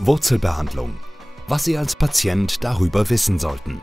Wurzelbehandlung. Was Sie als Patient darüber wissen sollten.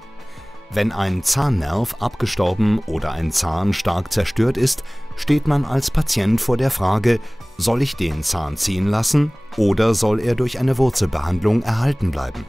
Wenn ein Zahnnerv abgestorben oder ein Zahn stark zerstört ist, steht man als Patient vor der Frage, soll ich den Zahn ziehen lassen oder soll er durch eine Wurzelbehandlung erhalten bleiben?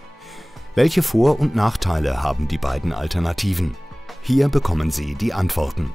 Welche Vor- und Nachteile haben die beiden Alternativen? Hier bekommen Sie die Antworten.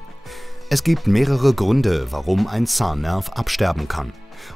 Es gibt mehrere Gründe, warum ein Zahnnerv absterben kann.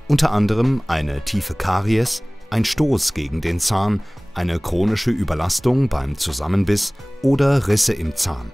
Unter anderem eine tiefe Karies, ein Stoß gegen den Zahn, eine chronische Überlastung beim Zusammenbiss oder Risse im Zahn.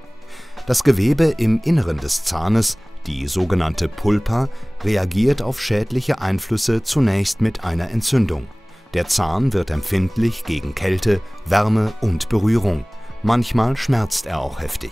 Das Gewebe im Inneren des Zahnes, die sogenannte Pulpa, reagiert auf schädliche Einflüsse zunächst mit einer Entzündung. Der Zahn wird empfindlich gegen Kälte, Wärme und Berührung. Manchmal schmerzt er auch heftig.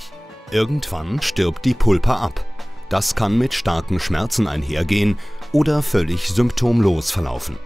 Irgendwann stirbt die Pulpa ab. Das kann mit starken Schmerzen einhergehen oder völlig symptomlos verlaufen.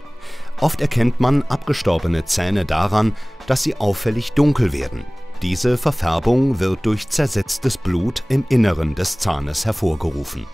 Oft erkennt man abgestorbene Zähne daran, dass sie auffällig dunkel werden. Diese Verfärbung wird durch zersetztes Blut im Inneren des Zahnes hervorgerufen.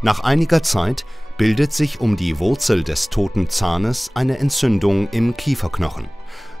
Nach einiger Zeit bildet sich um die Wurzel des toten Zahnes eine Entzündung im Kieferknochen.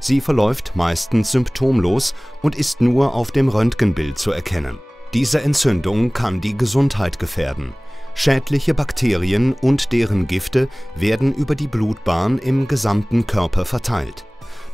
Sie verläuft meistens symptomlos und ist nur auf dem Röntgenbild zu erkennen. Diese Entzündung kann die Gesundheit gefährden Schädliche Bakterien und deren Gifte werden über die Blutbahn im gesamten Körper verteilt.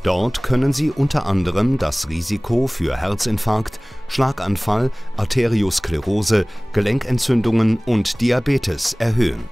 Dort können sie unter anderem das Risiko für Herzinfarkt, Schlaganfall, Arteriosklerose, Gelenkentzündungen und Diabetes erhöhen.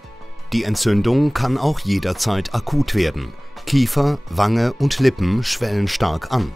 Die Entzündung kann auch jederzeit akut werden. Kiefer, Wange und Lippen schwellen stark an.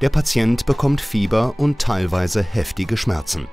Der Patient bekommt Fieber und teilweise heftige Schmerzen.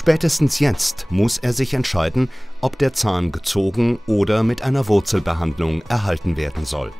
Spätestens jetzt muss er sich entscheiden, ob der Zahn gezogen oder mit einer Wurzelbehandlung erhalten werden soll.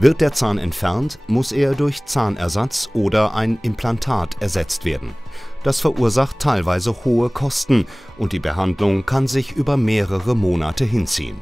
Wird der Zahn entfernt, muss er durch Zahnersatz oder ein Implantat ersetzt werden. Das verursacht teilweise hohe Kosten und die Behandlung kann sich über mehrere Monate hinziehen.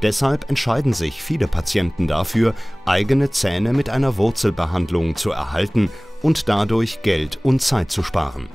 Deshalb entscheiden sich viele Patienten dafür, eigene Zähne mit einer Wurzelbehandlung zu erhalten und dadurch Geld und Zeit zu sparen.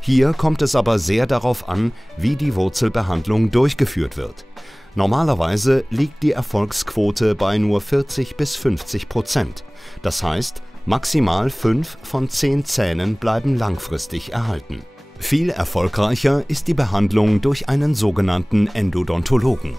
Hier kommt es aber sehr darauf an, wie die Wurzelbehandlung durchgeführt wird. Normalerweise liegt die Erfolgsquote bei nur 40 bis 50 Prozent. Das heißt, maximal 5 von 10 Zähnen bleiben langfristig erhalten. Viel erfolgreicher ist die Behandlung durch einen sogenannten Endodontologen.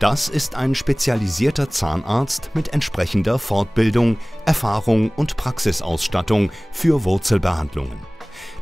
Das ist ein spezialisierter Zahnarzt mit entsprechender Fortbildung, Erfahrung und Praxisausstattung für Wurzelbehandlungen.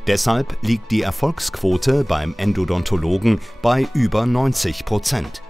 Deshalb liegt die Erfolgsquote beim Endodontologen bei über 90 Prozent.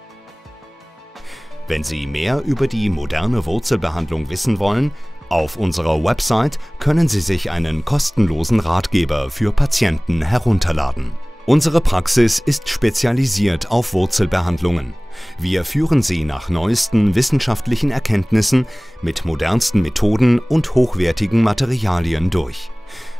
Wenn Sie mehr über die moderne Wurzelbehandlung wissen wollen, auf unserer Website können Sie sich einen kostenlosen Ratgeber für Patienten herunterladen. Unsere Praxis ist spezialisiert auf Wurzelbehandlungen. Wir führen sie nach neuesten wissenschaftlichen Erkenntnissen mit modernsten Methoden und hochwertigen Materialien durch.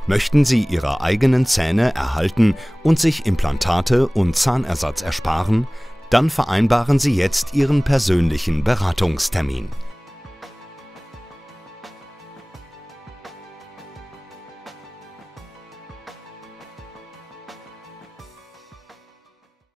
Möchten Sie Ihre eigenen Zähne erhalten und sich Implantate und Zahnersatz ersparen? Dann vereinbaren Sie jetzt Ihren persönlichen Beratungstermin.